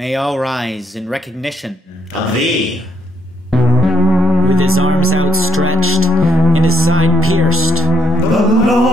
May all rise in recognition of thee. With his arms outstretched and his side pierced, the Lord.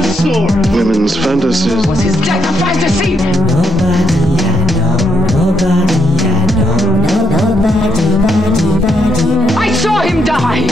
Believe women's fantasies. Was his death a fantasy? Nobody I know, nobody I know, nobody, nobody, nobody. I saw him die.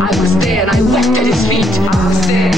I was there and I wept at his feet. I was there.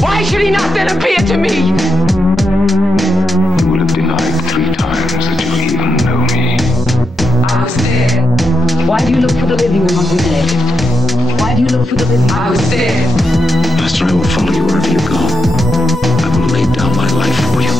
Why should he not then appear to me? You will have denied three times that you even know me. I was there. Why do you look for the living among the dead? Why do you look for the living? I was there. Master, I will follow you wherever you go. I will lay down my life for you.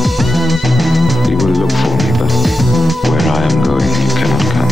You will look for me, but where I am going, you cannot come.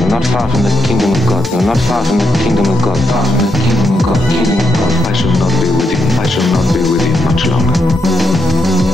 You're not far from the kingdom of God. You're not far from the kingdom of God. Far from the kingdom of God. Kingdom of God. I shall not be with you. I shall not be with you much longer.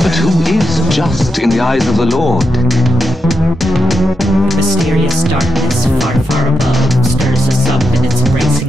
But who is just in the eyes of the Lord? Mysterious darkness far, far above stirs us up in its bracing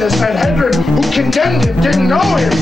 the Sanhedrin who condemned him didn't know him.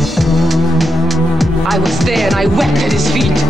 I was there and I wept at his feet.